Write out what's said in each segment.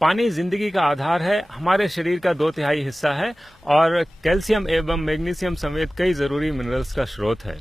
पानी ज़िंदगी का आधार है, हमारे शरीर का दो तिहाई हिस्सा है और कैल्शियम एवं मैग्नीशियम समेत कई ज़रूरी मिनरल्स का स्रोत है।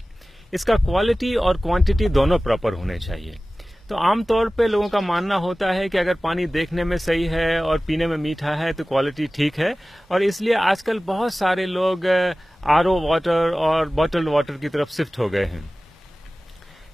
इसका क्वालिटी और क्वांटिटी दोनों प्रॉपर होने चाहिए। तो आमतौर पे लोगों का मानना होता है कि अगर पानी देखने में सही है और पीने में मीठा है तो क्वालिटी ठीक है। और इसलिए आजकल बहुत सारे लोग आरओ वाटर और बॉटल्ड वाटर की तरफ़ शिफ्ट हो गए हैं।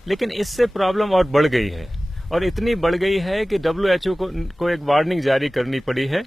लेकिन इससे प्रॉब्लम और बढ़ गई है। और इतनी बढ़ गई है कि डब्ल्यूएचओ को, को एक वार्निंग जारी करनी पड़ी है।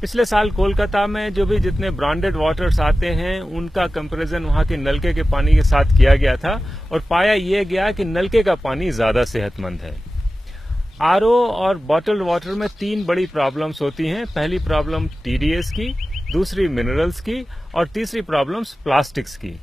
पिछले साल कोलकाता में जो भी जितने ब्रांडेड वाटर्स आते हैं उनका कंपैरिजन वहाँ के नलके के पानी के साथ किया गया था और पाया यह गया कि नलके का पानी ज़्यादा सेहतमंद है। आरओ और बॉटल्ड वाटर में तीन बड़ी प्रॉब्लम्स होती हैं। पहली प्रॉब्लम टीडीएस की दूसरी मिनरल्स की और तीसरी प्रॉब्लम्स प्लास्टिक्स की।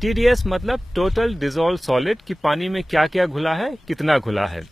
टीडीएस मतलब टोटल डिजोल्व सॉलिड कि पानी में क्या क्या घुला है कितना घुला है।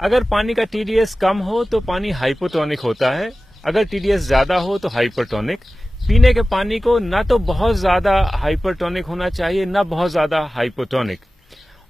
अगर पानी का टीडीएस कम हो तो पानी हाइपोटोनिक होता है। अगर टीडीएस ज़्यादा हो तो हाइपरटोनिक पीने के पानी को न तो बहुत ज़्यादा हाइपरटोनिक होना चाहिए, ना बहुत ज़्यादा हाइपोटोनिक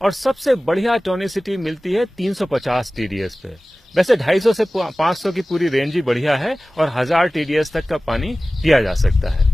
और सबसे बढ़िया टोनिसिटी मिलती है 350 टीडीएस पे। वैसे 250 से 500 की पूरी रेंज ही बढ़िया है और हज़ार टीडीएस तक का पानी पिया जा सकता है।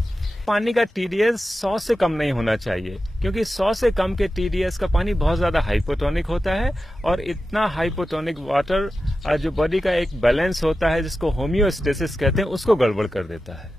पानी का टीडीएस 100 से कम नहीं होना चाहिए, क्योंकि 100 से कम के टीडीएस का पानी बहुत ज़्यादा हाइपोटोनिक होता है और इतना हाइपोटोनिक वाटर जो बॉडी का एक बैलेंस होता है, जिसको होम्योस्टेसिस कहते हैं, उसको गड़बड़ कर देता है।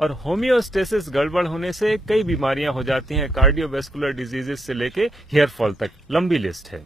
और होम्योस्टेसिस गड़बड़ होने से कई बीमारियाँ हो जाती हैं कार्डियोवेस्कुलर डिजीजेस से लेके हेयर फॉल तक, लंबी लिस्ट है।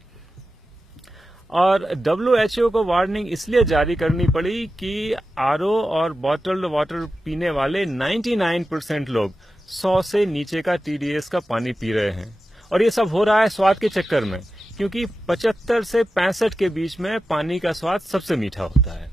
और डब्ल्यू एच ओ को वार्निंग इसलिए जारी करनी पड़ी कि आर ओ और बॉटल्ड वाटर पीने वाले 99 परसेंट लोग 100 से नीचे का टीडीएस का पानी पी रहे हैं। और ये सब हो रहा है स्वाद के चक्कर में, क्योंकि 75 से पैंसठ के बीच में पानी का स्वाद सबसे मीठा होता है।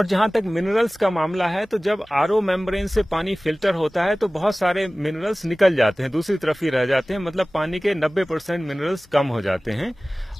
और जहाँ तक मिनरल्स का मामला है तो जब आरओ मेम्ब्रेन से पानी फ़िल्टर होता है तो बहुत सारे मिनरल्स निकल जाते हैं, दूसरी तरफ़ ही रह जाते हैं मतलब पानी के 90 परसेंट मिनरल्स कम हो जाते हैं।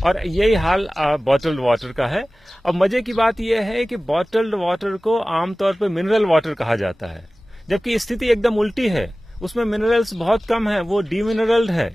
और यही हाल बॉटल्ड वाटर का है। अब मज़े की बात यह है कि बॉटल्ड वाटर को आमतौर पर मिनरल वाटर कहा जाता है, जबकि स्थिति एकदम उल्टी है। उसमें मिनरल्स बहुत कम है, वो डीमिनरल्ड है।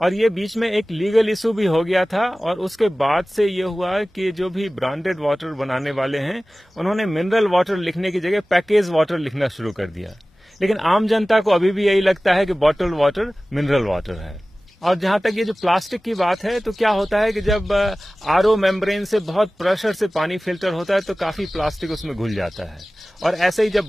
और ये बीच में एक लीगल इशू भी हो गया था और उसके बाद से ये हुआ कि जो भी ब्रांडेड वाटर बनाने वाले हैं, उन्होंने मिनरल वाटर लिखने की जगह पैकेज वाटर लिखना शुरू कर दिया। लेकिन आम जनता को अभी भी यही लगता है कि बॉटल वाटर मिनरल वाटर है। और जहाँ तक ये जो प्लास्टिक की बात है तो क्या होता है कि जब आर ओ मेम्ब्रेन से बहुत प्रेशर से पानी फ़िल्टर होता है तो काफ़ी प्लास्टिक उसमें घुल जाता है। और ऐसे ही जब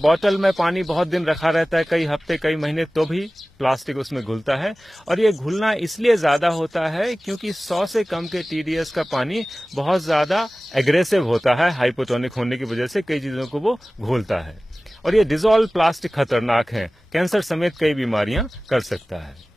बॉटल में पानी बहुत दिन रखा रहता है, कई हफ़्ते, कई महीने तो भी प्लास्टिक उसमें घुलता है। और ये घुलना इसलिए ज़्यादा होता है क्योंकि 100 से कम के टीडीएस का पानी बहुत ज़्यादा एग्रेसिव होता है, हाइपोटोनिक होने की वजह से कई चीज़ों को वो घोलता है। और ये डिजोल्व प्लास्टिक खतरनाक है, कैंसर समेत कई बीमारियाँ कर सकता है।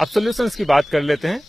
अब सोल्यूशन की बात कर लेते हैं।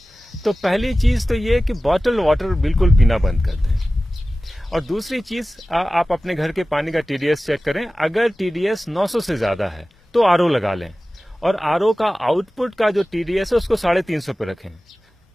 तो पहली चीज़ तो ये कि बॉटल वाटर बिल्कुल पीना बंद कर दें और दूसरी चीज़ आप अपने घर के पानी का टीडीएस चेक करें। अगर टीडीएस 900 से ज़्यादा है तो आरओ लगा लें। और आरओ का आउटपुट का जो टीडीएस है, उसको साढ़े तीन सौ पे रखें।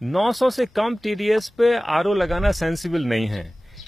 900 से कम टीडीएस पे आरओ लगाना सेंसिबल नहीं है,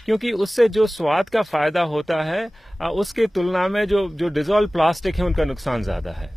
क्योंकि उससे जो स्वाद का फ़ायदा होता है उसकी तुलना में जो जो डिजोल्व प्लास्टिक है, उनका नुकसान ज़्यादा है।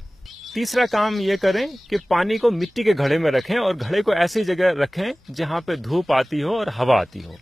तीसरा काम ये करें कि पानी को मिट्टी के घड़े में रखें और घड़े को ऐसी जगह रखें जहाँ पे धूप आती हो और हवा आती हो।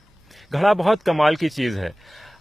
घड़ा बहुत कमाल की चीज़ है।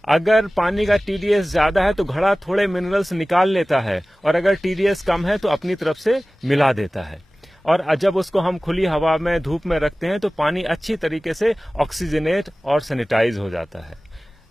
अगर पानी का टीडीएस ज़्यादा है तो घड़ा थोड़े मिनरल्स निकाल लेता है और अगर टीडीएस कम है तो अपनी तरफ़ से मिला देता है। और जब उसको हम खुली हवा में, धूप में रखते हैं तो पानी अच्छी तरीके से ऑक्सीजनेट और सैनिटाइज हो जाता है।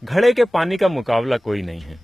घड़े के पानी का मुकाबला कोई नहीं है।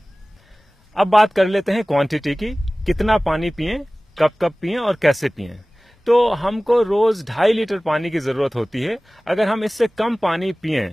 अब बात कर लेते हैं क्वांटिटी की। कितना पानी पिए कब कब पिए और कैसे पिए। तो हमको रोज ढाई लीटर पानी की ज़रूरत होती है। अगर हम इससे कम पानी पिए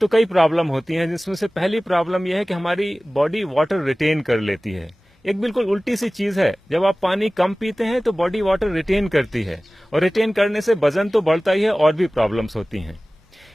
तो कई प्रॉब्लम होती हैं, जिसमें से पहली प्रॉब्लम यह है कि हमारी बॉडी वाटर रिटेन कर लेती है। एक बिल्कुल उल्टी सी चीज़ है, जब आप पानी कम पीते हैं तो बॉडी वाटर रिटेन करती है, और रिटेन करने से वज़न तो बढ़ता ही है, और भी प्रॉब्लम्स होती हैं।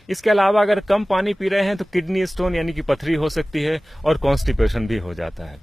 इसके अलावा अगर कम पानी पी रहे हैं तो किडनी स्टोन यानी कि पथरी हो सकती है, और कॉन्स्टिपेशन भी हो जाता है।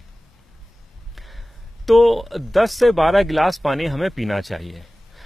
तो 10 से 12 गिलास पानी हमें पीना चाहिए।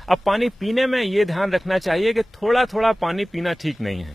अब पानी पीने में ये ध्यान रखना चाहिए कि थोड़ा थोड़ा पानी पीना ठीक नहीं है।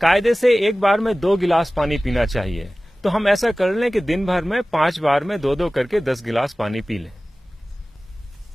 कायदे से एक बार में दो गिलास पानी पीना चाहिए। तो हम ऐसा कर लें कि दिन भर में पाँच बार में दो दो करके दस गिलास पानी पी लें।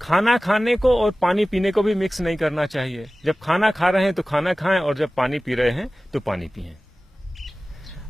खाना खाने को और पानी पीने को भी मिक्स नहीं करना चाहिए। जब खाना खा रहे हैं तो खाना खाएँ और जब पानी पी रहे हैं तो पानी पिए।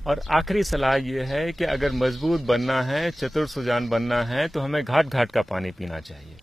और आखिरी सलाह ये है कि अगर मज़बूत बनना है, चतुर सुजान बनना है तो हमें घाट घाट का पानी पीना चाहिए।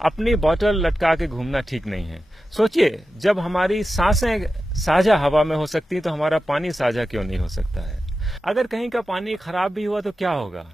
अपनी बोतल लटका के घूमना ठीक नहीं है। सोचिए, जब हमारी साँसें साझा हवा में हो सकती तो हमारा पानी साझा क्यों नहीं हो सकता है? अगर कहीं का पानी खराब भी हुआ तो क्या होगा?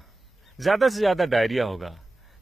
ज़्यादा से ज़्यादा डायरिया होगा।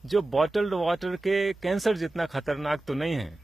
जो बॉटल्ड वाटर के कैंसर जितना खतरनाक तो नहीं है